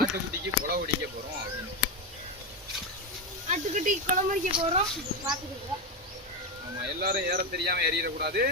ஆட்டுக்குட்டிக்கு புல ஒடிக்க போறோம் அப்படின்னு. ஆட்டுக்குட்டி குழம்படிக்க போறோம். பாத்துக்கிட்டோம் நம்ம எல்லாரும் ஏற தெரியாம ஏறிடக்கூடாது.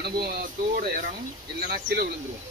அனுபவத்தோட ஏறணும். இல்லைன்னா கீழே விழுந்துருவோம்.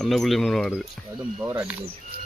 ஒன்று புள்ளி மூணு வருது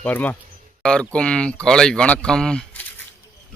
பாருமா எல்லாருக்கும் காலை வணக்கம்.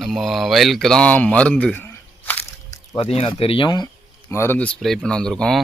நம்ம வயலுக்கு தான் மருந்து பார்த்தீங்கன்னா தெரியும். மருந்து ஸ்ப்ரே பண்ண வந்திருக்கோம்.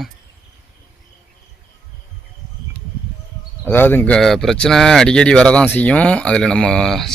அதாவது இங்கே பிரச்சனை அடிக்கடி வரதான் செய்யும். அதில் நம்ம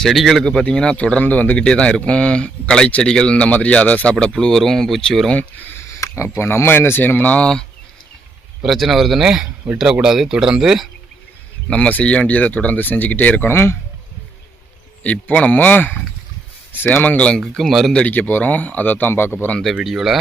செடிகளுக்கு பார்த்திங்கன்னா தொடர்ந்து வந்துக்கிட்டே தான் இருக்கும். களை செடிகள் இந்த மாதிரி அதை சாப்பிட புழு வரும் பூச்சி வரும். அப்போ நம்ம என்ன செய்யணும்னா பிரச்சனை வருதுன்னு விட்டுறக்கூடாது. தொடர்ந்து நம்ம செய்ய வேண்டியதை தொடர்ந்து செஞ்சுக்கிட்டே இருக்கணும். இப்போ நம்ம சேமங்கிழங்குக்கு மருந்தடிக்க போகிறோம் அதை தான் பார்க்க போகிறோம் இந்த வீடியோவில்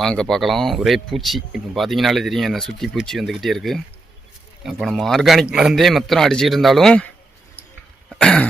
வாங்க பார்க்கலாம். ஒரே பூச்சி. இப்போ பார்த்தீங்கனாலே தெரியும் என்னை சுற்றி பூச்சி வந்துக்கிட்டே இருக்குது அப்போ நம்ம ஆர்கானிக் மருந்தே மொத்தம் அடிச்சுட்டு இருந்தாலும்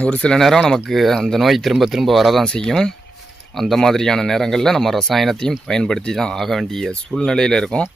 ஒரு சில நேரம் நமக்கு அந்த நோய் திரும்ப திரும்ப வரதான் செய்யும். அந்த மாதிரியான நேரங்களில் நம்ம ரசாயனத்தையும் பயன்படுத்தி தான் ஆக வேண்டிய சூழ்நிலையில் இருக்கோம்.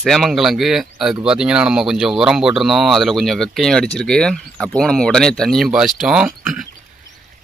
சேமங்கிழங்கு அதுக்கு பார்த்தீங்கன்னா நம்ம கொஞ்சம் உரம் போட்டிருந்தோம். அதில் கொஞ்சம் வெக்கையும் அடிச்சிருக்கு. அப்போவும் நம்ம உடனே தண்ணியும் பாய்ச்சிட்டோம்.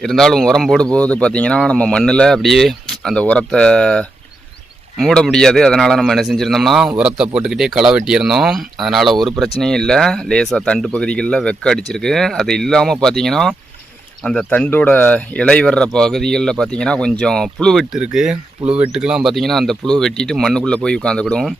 இருந்தாலும் உரம் போடு போது பார்த்திங்கன்னா நம்ம மண்ணில் அப்படியே அந்த உரத்தை மூட முடியாது. அதனால் நம்ம என்ன செஞ்சுருந்தோம்னா உரத்தை போட்டுக்கிட்டே களை வெட்டியிருந்தோம். அதனால் ஒரு பிரச்சனையும் இல்லை. லேசாக தண்டு பகுதிகளில் வெக்க அடிச்சிருக்கு. அது இல்லாமல் பார்த்தீங்கன்னா அந்த தண்டோட இலை வர்ற பகுதிகளில் பார்த்தீங்கன்னா கொஞ்சம் புழு வெட்டு இருக்குது புழு வெட்டுக்கெலாம் பார்த்தீங்கன்னா அந்த புழு வெட்டிட்டு மண்ணுக்குள்ளே போய் உட்காந்துக்கிடும்.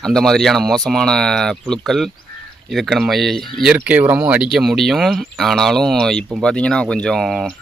அந்த மாதிரியான மோசமான புழுக்கள் இதுக்கு நம்ம இயற்கை உரமும் அடிக்க முடியும். ஆனாலும் இப்போ பார்த்திங்கன்னா கொஞ்சம்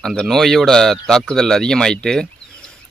அந்த நோயோட தாக்குதல் அதிகமாயிட்டு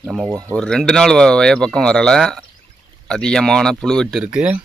நம்ம ஒ- ஒரு ரெண்டு நாள் வ- வய பக்கம் வரலை. அதிகமான புழுவெட்டு இருக்குது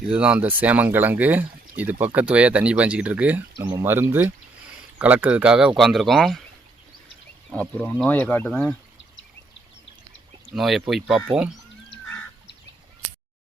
இதுதான் அந்த சேமங்கிழங்கு இது பக்கத்து வய தண்ணி பாய்ஞ்சிக்கிட்டு இருக்குது நம்ம மருந்து கலக்கிறதுக்காக உட்காந்துருக்கோம் அப்புறம் நோயை காட்டுவேன் நோயை போய் பார்ப்போம்.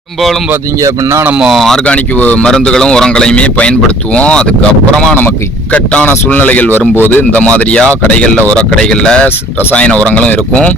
பெரும்பாலும் பார்த்தீங்க அப்படின்னா நம்ம ஆர்கானிக் மருந்துகளும் உரங்களையுமே பயன்படுத்துவோம். அதுக்கப்புறமா நமக்கு இக்கட்டான சூழ்நிலைகள் வரும்போது இந்த மாதிரியாக கடைகளில் உரக்கடைகளில் ரசாயன உரங்களும் இருக்கும்.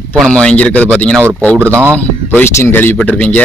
இப்போ நம்ம இங்கே இருக்கிறது பார்த்தீங்கன்னா ஒரு பவுட்ரு தான். பொய்ஸ்டின் கேள்விப்பட்டிருப்பீங்க.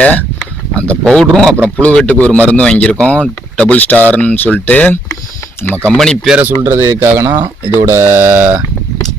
அந்த பவுடரும் அப்புறம் புழுவெட்டுக்கு ஒரு மருந்தும் வாங்கியிருக்கோம். டபுள் ஸ்டார்னு சொல்லிட்டு. நம்ம கம்பெனி பேரை சொல்கிறதுக்காகனா இதோட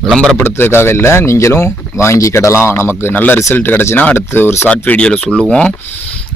விளம்பரப்படுத்துறதுக்காக இல்லை நீங்களும் வாங்கிக்கிடலாம் நமக்கு நல்ல ரிசல்ட் கிடச்சின்னா அடுத்து ஒரு ஷார்ட் வீடியோவில் சொல்லுவோம்.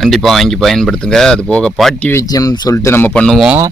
கண்டிப்பாக வாங்கி பயன்படுத்துங்க. அது போக பாட்டி வைத்தியம் சொல்லிட்டு நம்ம பண்ணுவோம்.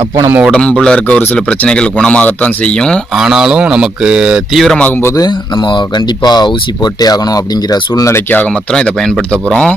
அப்போ நம்ம உடம்புல இருக்க ஒரு சில பிரச்சனைகள் குணமாகத்தான் செய்யும். ஆனாலும் நமக்கு தீவிரமாகும் போது நம்ம கண்டிப்பாக ஊசி போட்டே ஆகணும் அப்படிங்கிற சூழ்நிலைக்காக மாத்திரம் இதை பயன்படுத்த போகிறோம்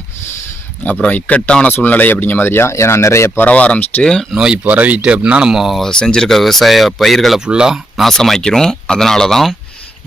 அப்புறம் இக்கட்டான சூழ்நிலை அப்படிங்கிற மாதிரியா? ஏன்னா நிறைய பரவ ஆரம்பிச்சிட்டு நோய் பரவிட்டு அப்படின்னா நம்ம செஞ்சுருக்க விவசாய பயிர்களை ஃபுல்லாக நாசமாக்கிறோம் அதனால தான்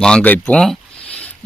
வாங்க இப்போ.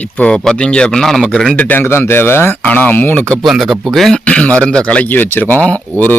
இப்போ பார்த்தீங்க அப்படின்னா நமக்கு ரெண்டு டேங்க் தான் தேவை. ஆனால் மூணு கப்பு அந்த கப்புக்கு மருந்தை கலக்கி வச்சுருக்கோம். ஒரு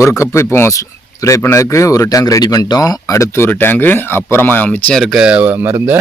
ஒரு கப்பு இப்போ ஸ்ப்ரே பண்ணதுக்கு ஒரு டேங்க் ரெடி பண்ணிட்டோம். அடுத்து ஒரு டேங்கு அப்புறமா மிச்சம் இருக்க மருந்தை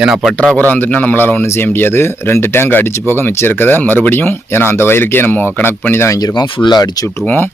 ஏன்னா பற்றாக்குறை வந்துட்டுனா நம்மளால் ஒன்றும் செய்ய முடியாது. ரெண்டு டேங்க் அடித்து போக மிச்சம் இருக்கிறத மறுபடியும் ஏன்னா அந்த வயலுக்கே நம்ம கனெக்ட் பண்ணி தான் வாங்கியிருக்கோம். ஃபுல்லாக அடிச்சு விட்ருவோம்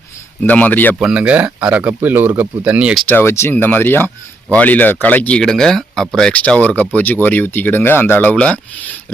இந்த மாதிரியாக பண்ணுங்கள் அரை கப்பு இல்லை ஒரு கப்பு தண்ணி எக்ஸ்ட்ரா வச்சு இந்த மாதிரியாக வாளியில் கலக்கிக்கிடுங்க அப்புறம் எக்ஸ்ட்ரா ஒரு கப்பு வச்சு கோரி ஊற்றிக்கிடுங்க அந்த அளவில்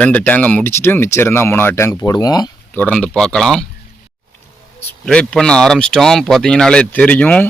ரெண்டு டேங்கை முடிச்சுட்டு மிச்சம் இருந்தால் மூணாவது டேங்க் போடுவோம். தொடர்ந்து பார்க்கலாம். ஸ்ப்ரே பண்ண ஆரம்பிச்சிட்டோம். பார்த்தீங்கனாலே தெரியும்.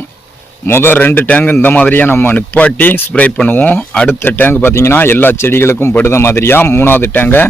முதல் ரெண்டு டேங்க் இந்த மாதிரியாக நம்ம நிப்பாட்டி ஸ்ப்ரே பண்ணுவோம். அடுத்த டேங்க் பார்த்திங்கன்னா எல்லா செடிகளுக்கும் படுத மாதிரியாக மூணாவது டேங்கை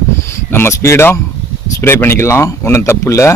நம்ம ஸ்பீடாக ஸ்ப்ரே பண்ணிக்கலாம். ஒன்றும் தப்பு இல்லை.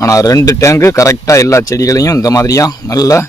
ஆனால் ரெண்டு டேங்கு கரெக்டாக எல்லா செடிகளையும் இந்த மாதிரியாக நல்ல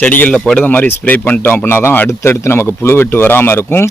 செடிகளில் படுத மாதிரி ஸ்ப்ரே பண்ணிட்டோம் அப்படின்னா தான் அடுத்தடுத்து நமக்கு புழுவெட்டு வராமல் இருக்கும்.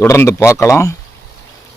தொடர்ந்து பார்க்கலாம்.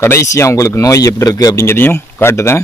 கடைசியாக உங்களுக்கு நோய் எப்படி இருக்குது அப்படிங்கிறதையும் காட்டுதேன்.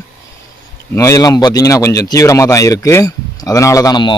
நோயெல்லாம் பார்த்திங்கன்னா கொஞ்சம் தீவிரமாக தான் இருக்குது அதனால தான் நம்ம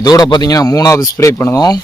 இதோட பார்த்தீங்கன்னா மூணாவது ஸ்ப்ரே பண்ணுவோம்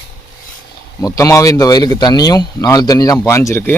மொத்தமாகவே இந்த வயலுக்கு தண்ணியும் நாலு தண்ணி தான் பாஞ்சிருக்கு.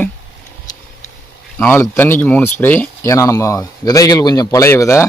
நாலு தண்ணிக்கு மூணு ஸ்ப்ரே ஏன்னா நம்ம விதைகள் கொஞ்சம் பழைய விதை.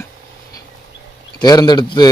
தேர்ந்தெடுத்து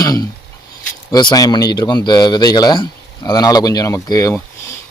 விவசாயம் பண்ணிக்கிட்டு இருக்கோம் இந்த விதைகளை. அதனால் கொஞ்சம் நமக்கு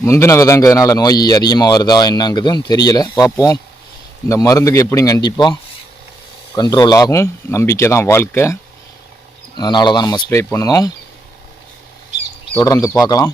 முந்தின விதங்கிறதுனால நோய் அதிகமாக வருதா என்னங்குதும் தெரியலை. பார்ப்போம். இந்த மருந்துக்கு எப்படி கண்டிப்பாக கண்ட்ரோல் ஆகும். நம்பிக்கை தான் வாழ்க்கை. அதனால தான் நம்ம ஸ்ப்ரே பண்ணணும். தொடர்ந்து பார்க்கலாம்.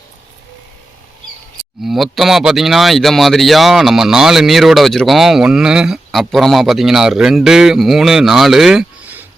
மொத்தமாக பார்த்தீங்கன்னா இதை மாதிரியாக நம்ம நாலு நீரோட வச்சுருக்கோம். ஒன்று அப்புறமா பார்த்தீங்கன்னா ரெண்டு மூணு நாலு.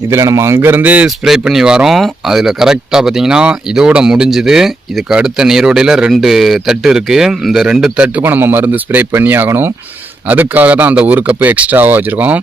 இதில் நம்ம அங்கேருந்தே ஸ்ப்ரே பண்ணி வரோம். அதில் கரெக்டாக பார்த்தீங்கன்னா இதோட முடிஞ்சுது. இதுக்கு அடுத்த நீரோடையில் ரெண்டு தட்டு இருக்குது இந்த ரெண்டு தட்டுக்கும் நம்ம மருந்து ஸ்ப்ரே பண்ணி ஆகணும். அதுக்காக தான் அந்த ஒரு கப்பு எக்ஸ்ட்ராவாக வச்சுருக்கோம்.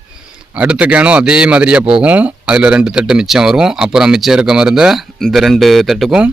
அடுத்த கேனும் அதே மாதிரியாக போகும். அதில் ரெண்டு தட்டு மிச்சம் வரும். அப்புறம் மிச்சம் இருக்க மருந்தை இந்த ரெண்டு தட்டுக்கும்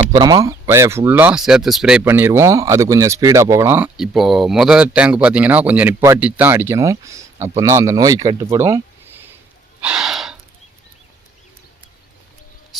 அப்புறமா வய ஃபுல்லாக சேர்த்து ஸ்ப்ரே பண்ணிடுவோம் அது கொஞ்சம் ஸ்பீடாக போகலாம். இப்போது முதல் டேங்க் பார்த்தீங்கன்னா கொஞ்சம் நிப்பாட்டி தான் அடிக்கணும். அப்போ தான் அந்த நோய் கட்டுப்படும்.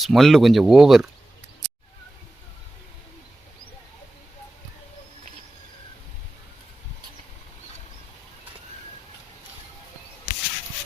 ஸ்மெல்லு கொஞ்சம் ஓவர்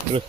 அப்படியே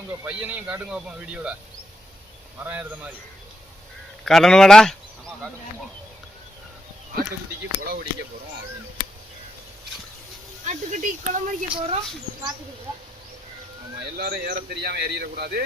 உங்கள் பையனையும் காட்டுங்க பார்ப்போம் வீடியோவில் மரம் ஏறுற மாதிரி. காட்டணுமாடா ஆமாம் காட்டுங்க ஆட்டுக்குட்டிக்கு குலை ஒடிக்க போகிறோம் அப்படின்னு. ஆட்டுக்குட்டி குளமரிக்க போகிறோம் பார்த்துக்கிட்டு நம்ம எல்லாரும் ஏற தெரியாமல் ஏறிடக்கூடாது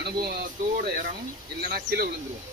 அனுபவத்தோடு ஏறணும். இல்லைன்னா கீழே விழுந்துருவோம்.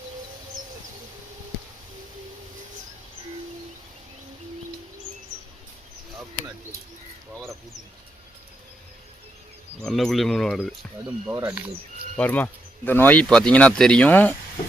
ஒன்று புள்ளி மூணு வருது கடும் பவர் அடிக்குது. வருமா இந்த நோய் பார்த்தீங்கன்னா தெரியும்.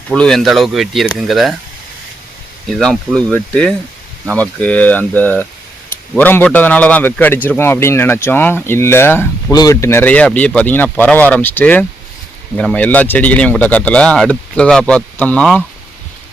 புழு எந்த அளவுக்கு வெட்டி இருக்குங்கிறத. இதுதான் புழு வெட்டு. நமக்கு அந்த உரம் போட்டதுனால தான் வெக்க அடிச்சிருக்கோம் அப்படின்னு நினச்சோம். இல்லை புழு வெட்டு நிறைய அப்படியே பார்த்தீங்கன்னா பரவ ஆரம்பிச்சிட்டு இங்கே நம்ம எல்லா செடிகளையும் உங்கள்கிட்ட காட்டலை. அடுத்ததாக பார்த்தோம்னா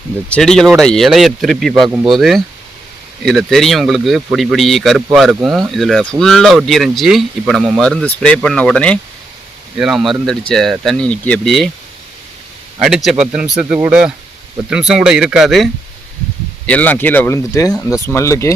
இந்த செடிகளோட இலையை திருப்பி பார்க்கும்போது இதில் தெரியும் உங்களுக்கு பொடி பொடி கருப்பாக இருக்கும். இதில் ஃபுல்லாக ஒட்டி இருந்துச்சு இப்போ நம்ம மருந்து ஸ்ப்ரே பண்ண உடனே இதெல்லாம் மருந்தடித்த தண்ணி நிற்கி அப்படியே அடித்த பத்து நிமிஷத்து கூட பத்து நிமிஷம் கூட இருக்காது. எல்லாம் கீழே விழுந்துட்டு அந்த ஸ்மெல்லுக்கு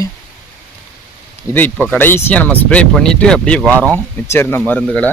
இது இப்போ கடைசியாக நம்ம ஸ்ப்ரே பண்ணிவிட்டு அப்படியே வாரோம். மிச்சம் இருந்த மருந்துகளை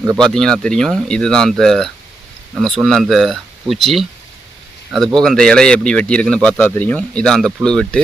இங்கே பார்த்தீங்கன்னா தெரியும். இதுதான் அந்த நம்ம சொன்ன அந்த பூச்சி. அது போக இந்த இலையை எப்படி வெட்டியிருக்குன்னு பார்த்தா தெரியும். இதான் அந்த புழு வெட்டு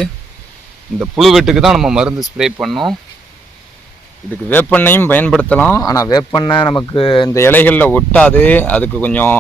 இந்த புழுவெட்டுக்கு தான் நம்ம மருந்து ஸ்ப்ரே பண்ணோம். இதுக்கு வேப்பெண்ணையும் பயன்படுத்தலாம். ஆனால் வேப்பெண்ணெய் நமக்கு இந்த இலைகளில் ஒட்டாது. அதுக்கு கொஞ்சம்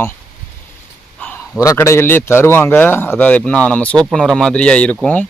உரக்கடைகள்லேயே தருவாங்க. அதாவது எப்படின்னா நம்ம சோப்பு நுர மாதிரியாக இருக்கும்.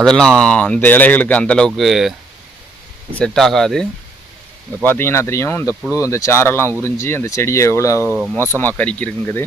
அதெல்லாம் அந்த இலைகளுக்கு அந்தளவுக்கு செட் ஆகாது. இங்கே பார்த்தீங்கன்னா தெரியும் இந்த புழு அந்த சாரெல்லாம் உறிஞ்சி அந்த செடியை எவ்வளோ மோசமாக கறிக்கிருக்குங்குது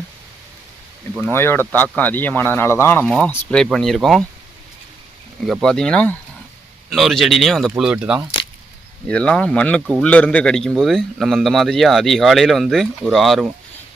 இப்போ நோயோட தாக்கம் அதிகமானதுனால தான் நம்ம ஸ்ப்ரே பண்ணியிருக்கோம். இங்கே பார்த்தீங்கன்னா இன்னொரு செடியிலையும் அந்த புழு வெட்டு தான் இதெல்லாம் மண்ணுக்கு உள்ளேருந்து கடிக்கும்போது நம்ம இந்த மாதிரியாக அதிகாலையில் வந்து ஒரு ஆறு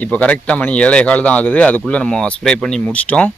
இப்போ கரெக்டாக மணி ஏழை கால் தான் ஆகுது. அதுக்குள்ளே நம்ம ஸ்ப்ரே பண்ணி முடிச்சிட்டோம்.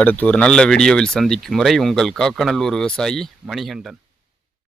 அடுத்து ஒரு நல்ல வீடியோவில் சந்திக்கும் முறை உங்கள் காக்கநல்லூர் விவசாயி மணிகண்டன்.